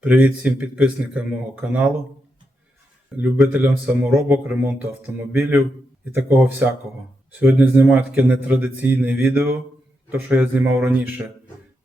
Привіт всім підписникам мого каналу, любителям саморобок, ремонту автомобілів і такого всякого. Сьогодні знімаю таке нетрадиційне відео, то що я знімав раніше,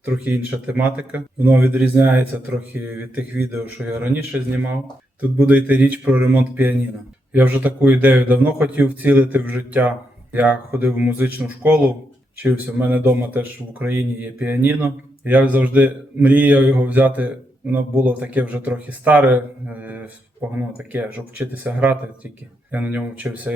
трохи інша тематика. Воно відрізняється трохи від тих відео, що я раніше знімав. Тут буде йти річ про ремонт піаніно. Я вже таку ідею давно хотів вцілити в життя. Я ходив в музичну школу, вчився. У мене вдома теж в Україні є піаніно. Я завжди мріяв його взяти. Воно було таке вже трохи старе, е, погано таке, щоб вчитися грати тільки. Я на ньому вчився і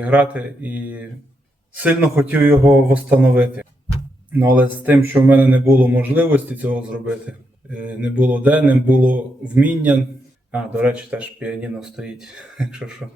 грати і сильно хотів його восстановити. Ну, але з тим, що в мене не було можливості цього зробити, е, не було де, не було вміння. А, до речі, теж піаніно стоїть, якщо що.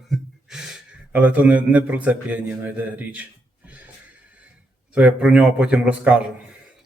Але то не, не про це піаніно йде річ. То я про нього потім розкажу.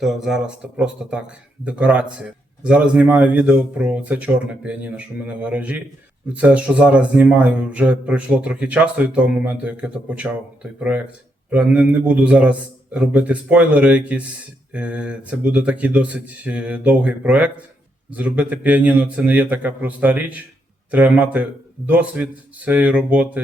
То зараз то просто так, декорація. Зараз знімаю відео про це чорне піаніно, що в мене в гаражі. Це, що зараз знімаю, вже пройшло трохи часу від того моменту, як я то почав той проект. Не, не буду зараз робити спойлери якісь. Е, Це буде такий досить е, довгий проект. Зробити піаніно це не є така проста річ. Треба мати досвід цієї роботи,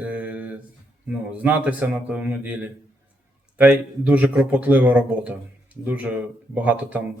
е, ну, знатися на тому ділі. Та й дуже кропотлива робота. Дуже багато там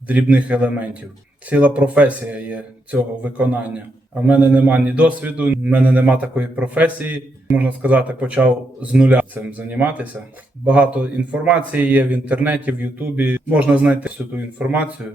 дрібних елементів. Ціла професія є цього виконання. А в мене нема ні досвіду, в мене нема такої професії. Можна сказати, почав з нуля цим займатися. Багато інформації є в інтернеті, в Ютубі. Можна знайти всю ту інформацію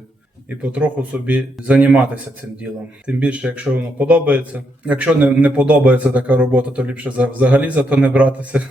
і потроху собі займатися цим ділом. Тим більше, якщо воно подобається. Якщо не, не подобається така робота, то ліпше за- взагалі за то не братися.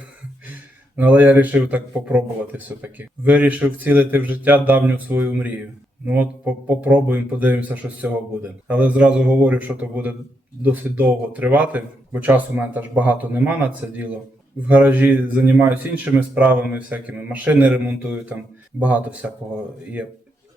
Але я вирішив так попробувати все-таки. Вирішив вцілити в життя давню свою мрію. Ну от попробуємо, подивимося, що з цього буде. Але зразу говорю, що то буде досить довго тривати, бо часу мене теж багато нема на це діло. В гаражі займаюся іншими справами, всякими машини ремонтую, там багато всякого є,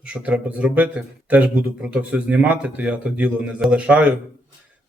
що треба зробити. Теж буду про то все знімати, то я то діло не залишаю.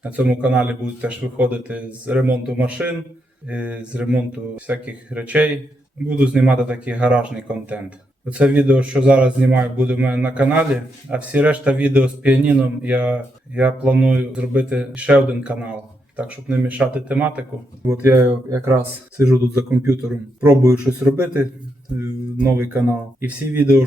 На цьому каналі будуть теж виходити з ремонту машин, е, з ремонту всяких речей. Буду знімати такий гаражний контент. Оце відео, що зараз знімаю, буде в мене на каналі, а всі решта відео з піаніном я, я планую зробити ще один канал. Так, щоб не мішати тематику. От я якраз сиджу тут за комп'ютером, пробую щось робити, е, новий канал. І всі відео,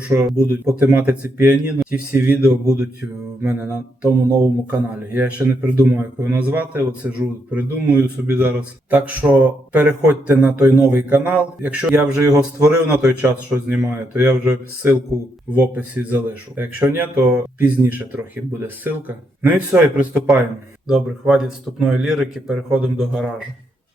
що будуть по тематиці піаніно, ті всі відео будуть в мене на тому новому каналі. Я ще не придумав, як його назвати. От сиджу, придумую собі зараз. Так що переходьте на той новий канал. Якщо я вже його створив на той час, що знімаю, то я вже ссылку в описі залишу. А якщо ні, то пізніше трохи буде ссылка. Ну і все, і приступаємо. Добре, хватить вступної лірики, переходимо до гаражу.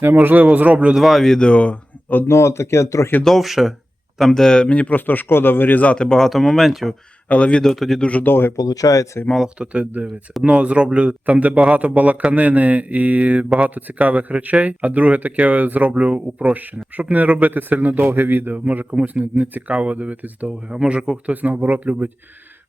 Я, можливо, зроблю два відео. Одно таке трохи довше, там, де мені просто шкода вирізати багато моментів, але відео тоді дуже довге виходить і мало хто те дивиться. Одно зроблю там, де багато балаканини і багато цікавих речей, а друге таке зроблю упрощене. Щоб не робити сильно довге відео. Може комусь не, не цікаво дивитись довге, а може хтось наоборот любить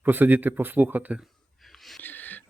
посидіти, послухати.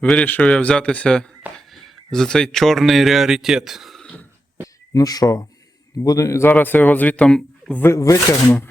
Вирішив я взятися за цей чорний реаритет. Ну що, буду, зараз я його звідтам ви, витягну.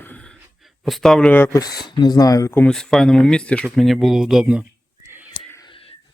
Поставлю якось, не знаю, в якомусь файному місці, щоб мені було удобно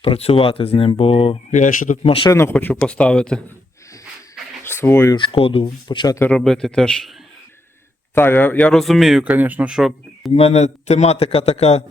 працювати з ним. Бо я ще тут машину хочу поставити. Свою шкоду почати робити теж. Так, я, я розумію, звісно, що в мене тематика така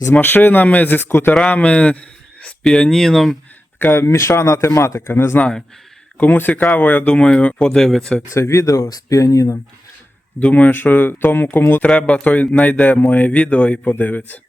з машинами, зі скутерами, з піаніном. Така мішана тематика, не знаю. Кому цікаво, я думаю, подивиться це відео з піаніном. Думаю, що тому, кому треба, той знайде моє відео і подивиться.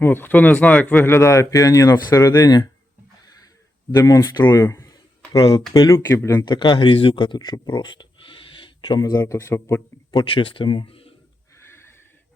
От, хто не знає, як виглядає піаніно всередині, демонструю. Правда, пилюки, блін, така грізюка тут, що просто. Що ми зараз все почистимо.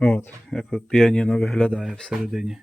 От, як от піаніно виглядає всередині.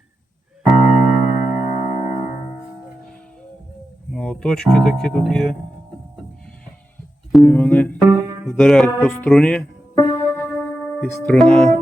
Молоточки такі тут є. І вони вдаряють по струні, і струна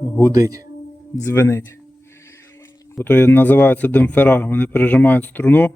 гудить, дзвенить. Ото і називаються демпфера. Вони прижимають струну.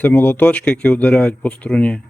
Це молоточки, які ударяють по струні.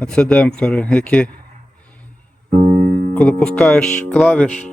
А це демпфери, які коли пускаєш клавіш,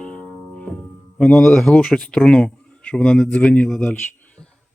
воно глушить струну, щоб вона не дзвеніла далі.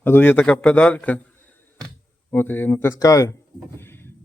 А тут є така педалька. От я її натискаю.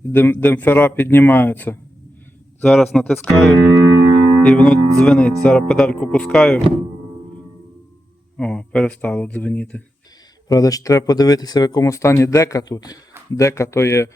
демпфера піднімаються. Зараз натискаю і воно дзвенить. Зараз педальку пускаю. О, перестало дзвеніти. Правда, ж треба подивитися, в якому стані дека тут. Дека то є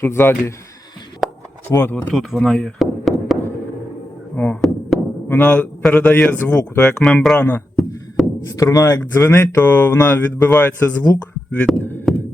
тут ззаді. От, от тут вона є. О. Вона передає звук, то як мембрана. Струна як дзвенить, то вона відбивається звук від.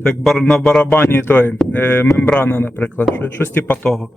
Як бар, на барабані той, е, мембрана, наприклад. Щось, типу того.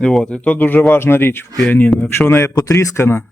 І, от, і то дуже важна річ в піаніно. Якщо вона є потріскана,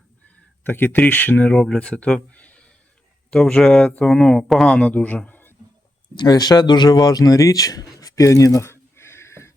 такі тріщини робляться, то, то вже то, ну, погано дуже. А ще дуже важна річ в піанінах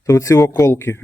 то ці околки.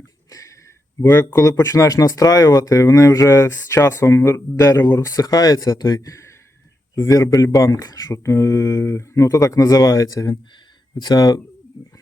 Бо як коли починаєш настраювати, вони вже з часом дерево розсихається, той вербельбанк, що, е, ну то так називається він. Оця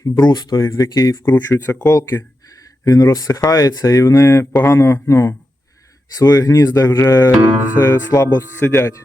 брус, той, в який вкручуються колки, він розсихається і вони погано ну, в своїх гніздах вже е, слабо сидять.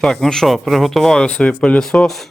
Так, ну що, приготував я собі пилісос.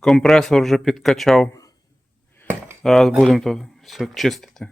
Компресор вже підкачав. Зараз будемо тут все чистити.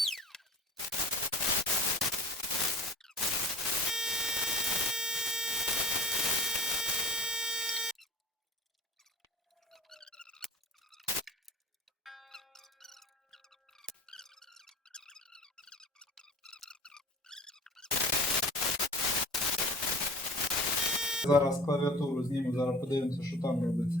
Зараз клавіатуру зніму, зараз подивимося, що там робиться.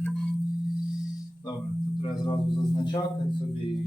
Добре, тут треба зразу зазначати собі,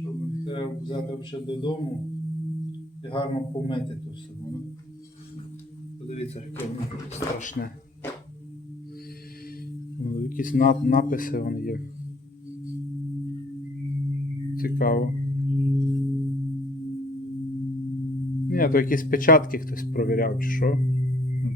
щоб треба взяти взагалі додому і гарно помити то все. Ну, Подивіться, яке воно страшне. Ну, Якісь на- написи вони є. Цікаво. Ні, то якісь печатки хтось провіряв, чи що.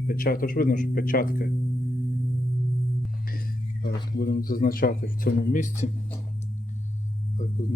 Печат, то видно, що печатка. Зараз будемо зазначати в цьому місці. Так, тут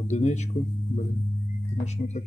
одиничку. Блін, звісно так.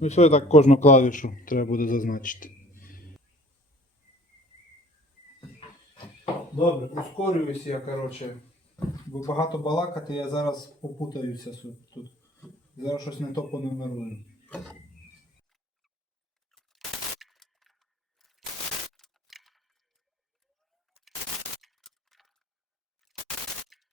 Ну і все, так кожну клавішу треба буде зазначити. Добре, ускорююся я, коротше. Бо багато балакати, я зараз попутаюся тут. Зараз щось не то понумерую.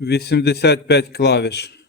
Вісімдесят п'ять клавіш.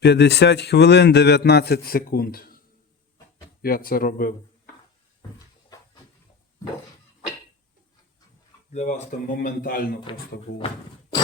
50 хвилин 19 секунд. Я це робив. Для вас там моментально просто було.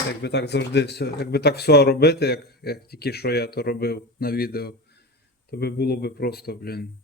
Якби так завжди все, якби так все робити, як, як тільки що я то робив на відео, то би було би просто, блін.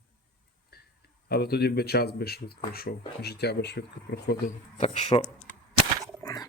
Але тоді би час би швидко йшов, життя би швидко проходило. Так що,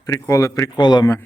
приколи приколами.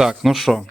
Так, ну що.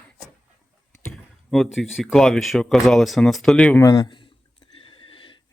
От і всі клавіші оказалися на столі в мене.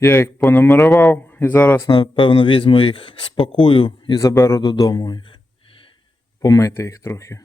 Я їх понумерував і зараз, напевно, візьму їх, спакую і заберу додому їх. Помити їх трохи.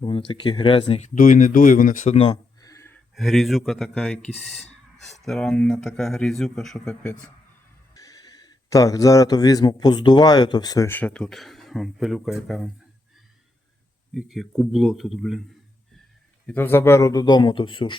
Вони такі грязні. Дуй не дуй, вони все одно. Грізюка така, якась странна така грізюка, що капець. Так, зараз то візьму, поздуваю то все ще тут. Вон, пилюка яка. Яке кубло тут, блін. І то заберу додому ту всю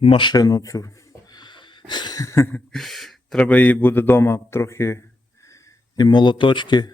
машину цю. Треба її буде вдома трохи і молоточки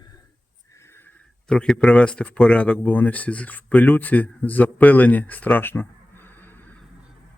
трохи привести в порядок, бо вони всі в пилюці, запилені страшно.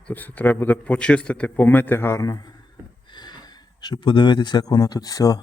То все треба буде почистити, помити гарно. Щоб подивитися, як воно тут все.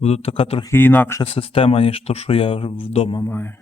Тут така трохи інакша система, ніж то, що я вдома маю.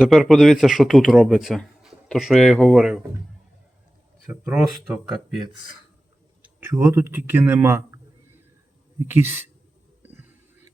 Тепер подивіться, що тут робиться. То, що я і говорив. Це просто капець. Чого тут тільки нема? Якісь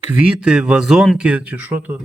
квіти, вазонки чи що тут?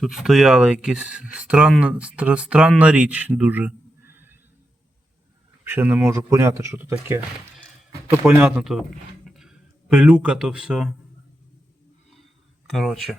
Тут стояли якісь странна, стра- странна річ дуже. Ще не можу поняти, що це таке. То понятно, то пилюка, то все. Коротше,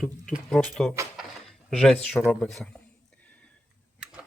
тут, тут просто жесть, що робиться.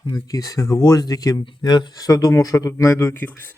Якісь гвоздики. Я все думав, що тут знайду якихось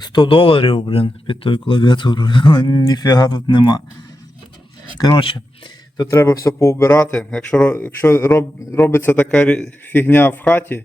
100 доларів, блін, під тою клавіатурою, але ніфіга тут нема. Коротше, то треба все поубирати. Якщо, якщо роб, робиться така фігня в хаті,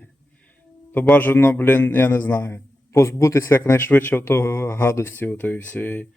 то бажано, блін, я не знаю. Позбутися якнайшвидше того гадості отої всієї.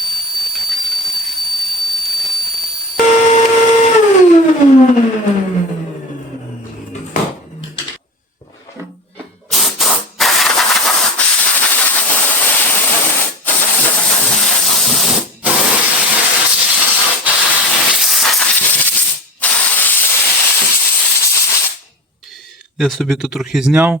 Я собі тут трохи зняв.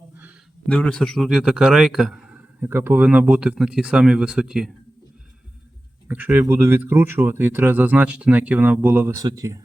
Дивлюся, що тут є така рейка, яка повинна бути на тій самій висоті. Якщо я буду відкручувати, її треба зазначити, на якій вона була висоті.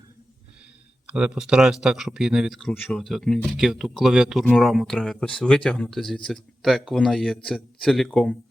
Але постараюсь так, щоб її не відкручувати. От мені тільки ту клавіатурну раму треба якось витягнути звідси, так вона є, це ціліком.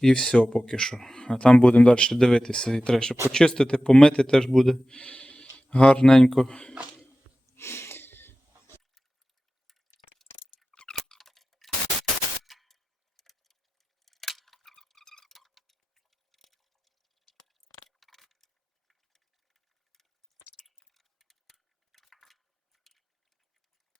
І все поки що. А там будемо далі дивитися. І треба ще почистити, помити теж буде гарненько.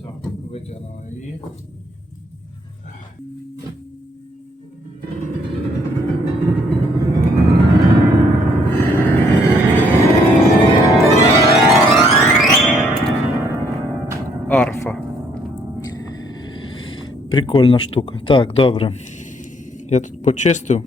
Все, витягнули її. Арфа. Прикольна штука. Так, добре. Я тут почистив.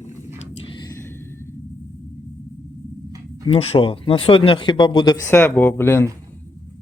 Ну що, на сьогодні хіба буде все, бо, блін,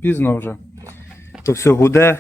пізно вже. То все гуде.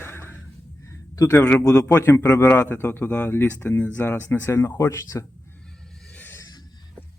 Тут я вже буду потім прибирати, то туди лізти не, зараз не сильно хочеться.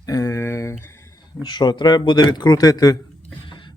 Е, що, треба буде відкрутити,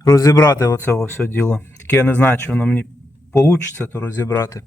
розібрати оце все діло. Тільки я не знаю, чи воно мені вийде то розібрати.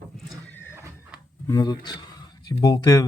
Воно тут ті болти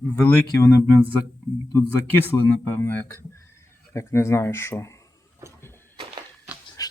великі, вони блін, за, тут закисли, напевно, як, як не знаю що.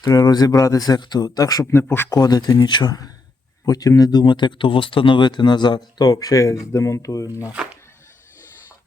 Треба розібратися, як то, так, щоб не пошкодити нічого. Потім не думати, як то встановити назад. То взагалі я демонтую на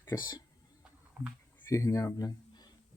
якась фігня, блін.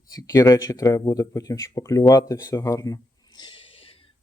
Ці речі треба буде потім шпаклювати, все гарно.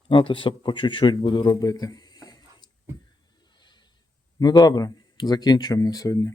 Ну, то все по чуть-чуть буду робити. Ну добре, закінчуємо на сьогодні.